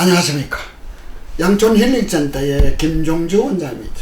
안녕하십니까. 양촌 힐링센터의 김종주 원장입니다.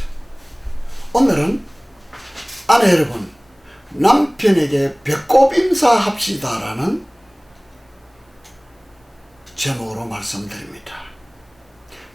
오늘은 아내 여러분, 남편에게 배꼽 인사합시다라는 제목으로 말씀드립니다.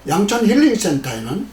양촌 힐링센터에는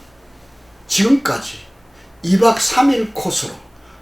지금까지 2박 3일 코스로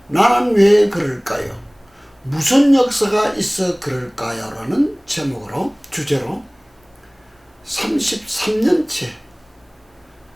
나는 왜 그럴까요? 무슨 역사가 있어 그럴까요? 라는 제목으로 주제로 33년째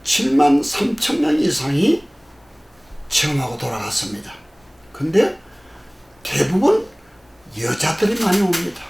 7만 3천 명 이상이 체험하고 돌아갔습니다. 근데 대부분 여자들이 많이 옵니다.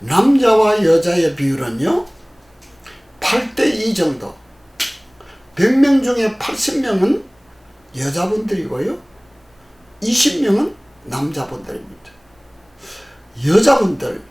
남자와 여자의 비율은요, 8대2 정도. 100명 중에 80명은 여자분들이고요, 20명은 남자분들입니다. 여자분들,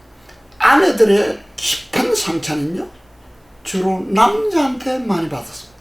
아내들의 상처는요, 주로 남자한테 많이 받았습니다.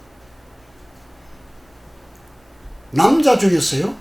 남자 중에서요,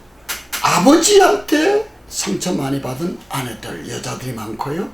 아버지한테 상처 많이 받은 아내들, 여자들이 많고요.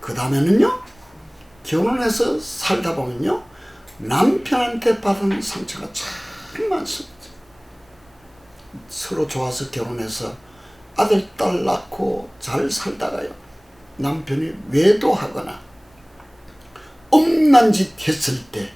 그 다음에는요, 결혼해서 살다 보면요, 남편한테 받은 상처가 참 많습니다. 서로 좋아서 결혼해서 아들, 딸 낳고 잘 살다가요, 남편이 외도하거나 엄난 짓 했을 때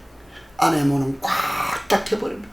아내 문은 꽉 닫혀버립니다.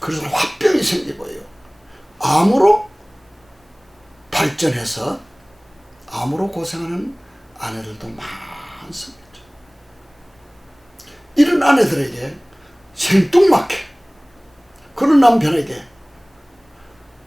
그래서 화병이 생기고요. 암으로 발전해서 암으로 고생하는 아내들도 많습니다. 이런 아내들에게 생뚱맞게 그런 남편에게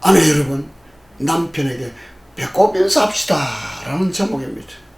아내 여러분 남편에게 배꼽 인사합시다 라는 제목입니다.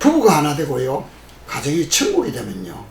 부부가 하나 되고요. 가정이 천국이 되면요.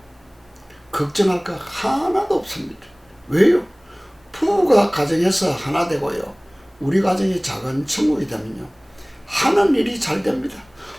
걱정할 거 하나도 없습니다. 왜요? 부부가 가정에서 하나 되고요. 우리 가정이 작은 천국이 되면요. 하는 일이 잘 됩니다.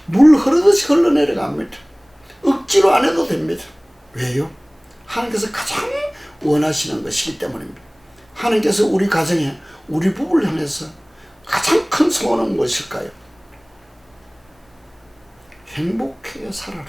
물 흐르듯이 흘러내려갑니다. 억지로 안 해도 됩니다. 왜요? 하나님께서 가장 원하시는 것이기 때문입니다. 하나님께서 우리 가정에 우리 부부를 향해서 가장 큰 소원은 무엇일까요? 행복하게 살아라.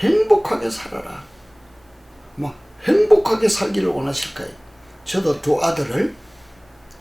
행복하게 살아라. 뭐 행복하게 살기를 원하실까요? 저도 두 아들을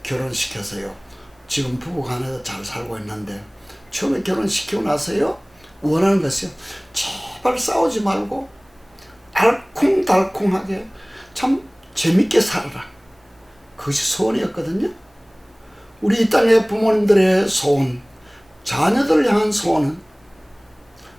결혼시켜서요. 지금 하나 잘 살고 있는데 처음에 결혼시키고 나서요. 원하는 것이요. 제발 싸우지 말고 알콩달콩하게 참 재밌게 살아라. 그것이 소원이었거든요. 우리 이 땅의 부모님들의 소원, 자녀들 향한 소원은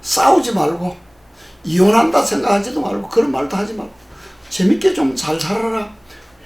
싸우지 말고 이혼한다 생각하지도 말고 그런 말도 하지 말고 재밌게 좀 잘 살아라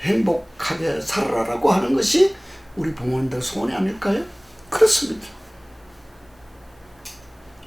행복하게 살아라라고 하는 것이 우리 부모님들 소원이 아닐까요? 그렇습니다.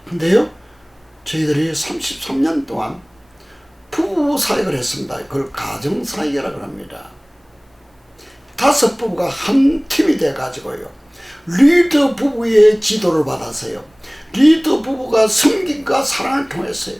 근데요 저희들이 33년 동안 부부 사역을 했습니다. 그걸 가정 사역이라고 합니다. 다섯 부부가 한 팀이 돼 가지고요. 리더 부부의 지도를 받아서요. 리더 부부가 성김과 사랑을 통했어요.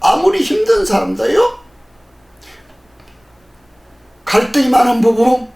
아무리 힘든 사람도요. 갈등이 많은 부부,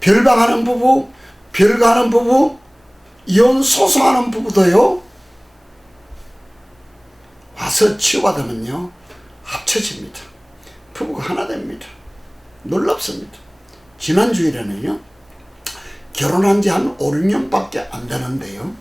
별방하는 부부, 별가하는 부부, 이혼 소송하는 부부도요. 와서 치유받으면요. 합쳐집니다. 부부가 하나 됩니다. 놀랍습니다. 지난 주일에는요. 결혼한 지 한 5, 6년밖에 안 되는데요.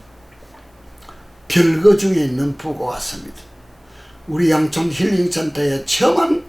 별거 중에 있는 부부가 왔습니다. 우리 양촌 힐링센터에 처음한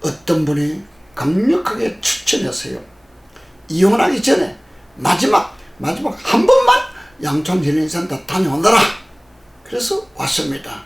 어떤 분이 강력하게 추천했어요. 이혼하기 전에 마지막 마지막 한 번만 양촌 힐링센터 다녀오너라. 그래서 왔습니다.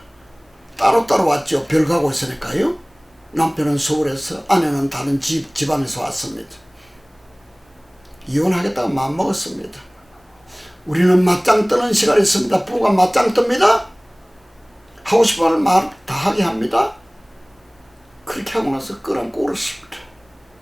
따로따로 왔죠. 별 가고 있으니까요. 남편은 서울에서 아내는 다른 집, 지방에서 왔습니다. 이혼하겠다고 마음먹었습니다. 우리는 맞짱 뜨는 시간이 있습니다. 부부가 맞짱 뜹니다. 하고 싶은 말 다 하게 합니다. 그렇게 하고 나서 끌어안고 울었습니다.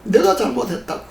내가 잘못했다고.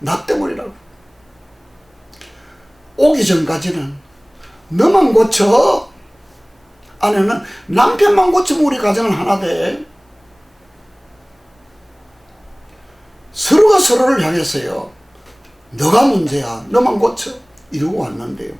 나 때문이라고. 오기 전까지는 너만 고쳐. 아내는 남편만 고치면 우리 가정은 하나 돼. 서로가 서로를 향해서요. 너가 문제야. 너만 고쳐. 이러고 왔는데요.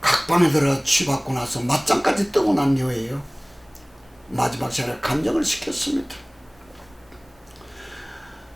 각 합방에 들어 취받고 나서 맞짱까지 뜨고 난 이후에요. 마지막 시간에 감정을 시켰습니다.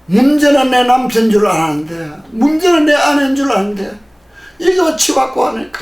문제는 내 남편 줄 아는데 문제는 내 아내인 줄 아는데 왜 취받고 하니까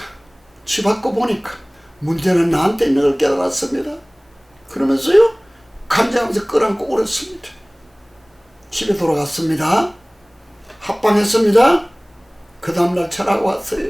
취받고 보니까 문제는 나한테 있는 걸 깨달았습니다. 그러면서요 간장하면서 끌어안고 울었습니다. 집에 돌아갔습니다. 합방했습니다. 그 다음날 전화가 왔어요.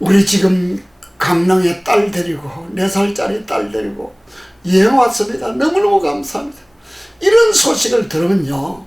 우리 지금 강릉에 딸 데리고 네 살짜리 딸 데리고 여행 왔습니다. 너무너무 감사합니다. 이런 소식을 들으면요.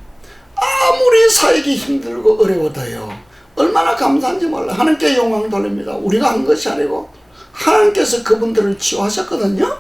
아무리 살기 힘들고 어려워도요. 얼마나 감사한지 몰라. 하나님께 영광 돌립니다. 우리가 한 것이 아니고 하나님께서 그분들을 치유하셨거든요.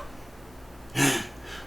예.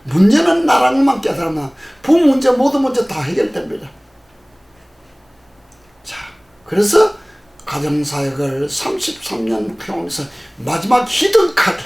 문제는 나랑만 깨달으면 부모 문제 모든 문제 다 해결됩니다. 자, 그래서 가정사역을 33년 해오면서 마지막 히든 카드,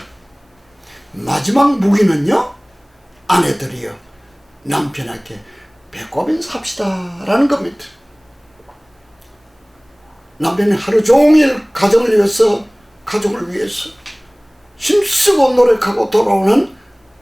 마지막 무기는요, 아내들이요, 남편에게 배꼽인 삽시다. 라는 겁니다. 남편이 하루 종일 가정을 위해서, 가족을 위해서 힘쓰고 노력하고 돌아오는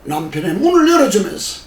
남편의 문을 열어주면서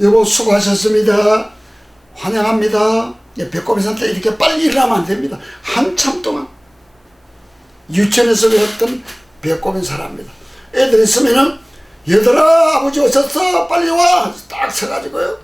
여보 수고하셨습니다. 환영합니다. 배꼽인사한테 이렇게 빨리 일어나면 안 됩니다. 한참 동안 유치원에서 배웠던 배꼽인사랍니다. 애들 있으면은 얘들아 아버지 오셨어? 빨리 와 딱 서가지고요.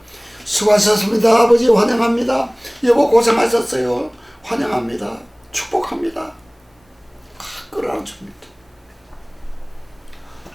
수고하셨습니다 아버지. 환영합니다. 여보 고생하셨어요. 환영합니다. 축복합니다 끌어안줍니다.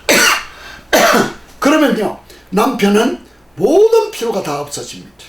그러면요 남편은 모든 피로가 다 없어집니다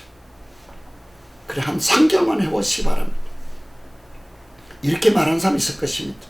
그래 한 3개월만 해보시기 바랍니다. 이렇게 말하는 사람이 있을 것입니다.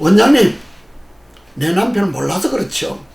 원장님 내 남편을 몰라서 그렇죠.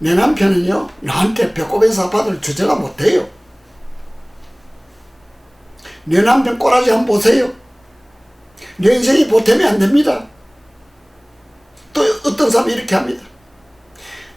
내 남편은요 나한테 배꼽에서 받을 주제가 못해요. 내 남편 꼬라지 한번 보세요. 내 인생이 보탬이 안 됩니다. 또 어떤 사람이 이렇게 합니다.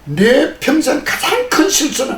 내 평생 가장 큰 실수는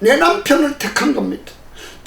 내 남편을 택한 겁니다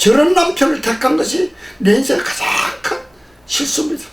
저런 남편을 택한 것이 내 인생 가장 큰 실수입니다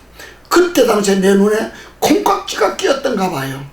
그때 당시에 내 눈에 콩깍지가 끼었던가 봐요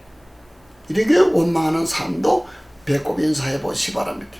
이렇게 원망하는 사람도 배꼽 인사해 보시기 바랍니다.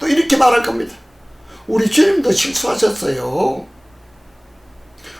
또 이렇게 말할 겁니다. 우리 주님도 실수하셨어요.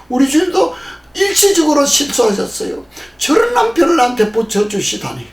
우리 주님도 일시적으로 실수하셨어요. 저런 남편을 나한테 붙여주시다니.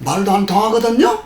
말도 안 통하거든요?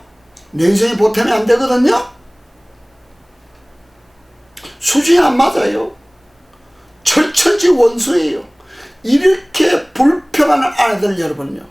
내 인생이 보탬이 안 되거든요? 수준이 안 맞아요. 철천지 원수예요. 이렇게 불평하는 아내들 여러분요.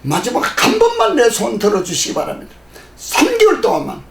마지막 한 번만 내 손 들어주시기 바랍니다. 3개월 동안만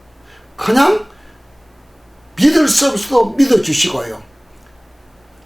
그냥 믿을 수 없어도 믿어주시고요.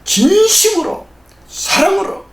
진심으로 사랑으로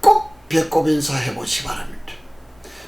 꼭 배꼽 인사 해보시기 바랍니다.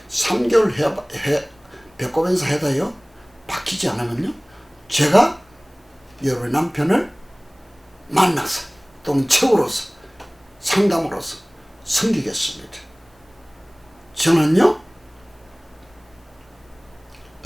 3개월 해, 해, 배꼽 인사 해도요. 바뀌지 않으면요. 제가 여러분의 남편을 만나서 또는 책으로서 상담으로서 섬기겠습니다. 저는요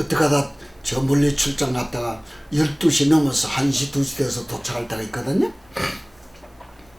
어떡하다 저 멀리 출장 갔다가 12시 넘어서 1시 2시 돼서 도착할 때가 있거든요.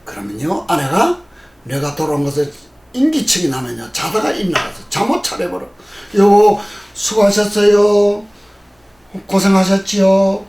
그러면요 아내가 내가 돌아온 것을 인기척이 나면요 자다가 일나가서 잠 못 차려버려 여보 수고하셨어요. 고생하셨지요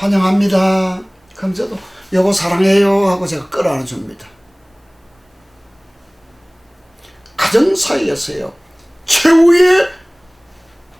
환영합니다. 그럼 저도 여보 사랑해요 하고 제가 끌어안아 줍니다. 가정 사이에서요 최후의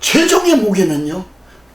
최종의 무기는요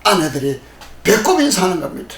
아내들이 배꼽 인사하는 겁니다.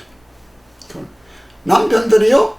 남편들이요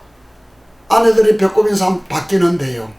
아내들이 배꼽 인사 바뀌는데요.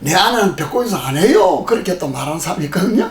내 아내는 배꼽 인사 안 해요. 그렇게 또 말하는 사람이 있거든요.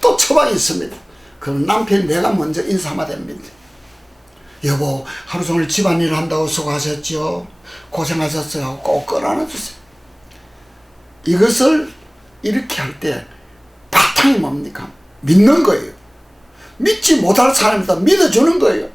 또 처방이 있습니다. 그럼 남편이 내가 먼저 인사하면 됩니다 여보 하루 종일 집안일 한다고 수고하셨죠 고생하셨어요 꼭 끌어안아주세요 이것을 이렇게 할 때 바탕이 뭡니까 믿는 거예요. 믿지 못할 사람이다 믿어주는 거예요.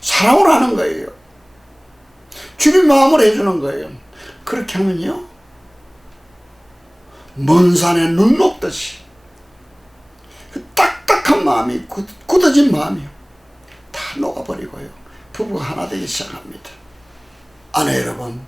사랑으로 하는 거예요. 주님 마음으로 해주는 거예요. 그렇게 하면요. 먼 산에 눈 녹듯이 그 딱딱한 마음이 굳어진 마음이요. 다 녹아버리고요. 부부가 하나 되기 시작합니다. 아내 여러분,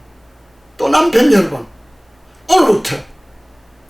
또 남편 여러분, 오늘부터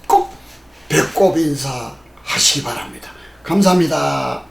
꼭 배꼽 인사 하시기 바랍니다. 감사합니다.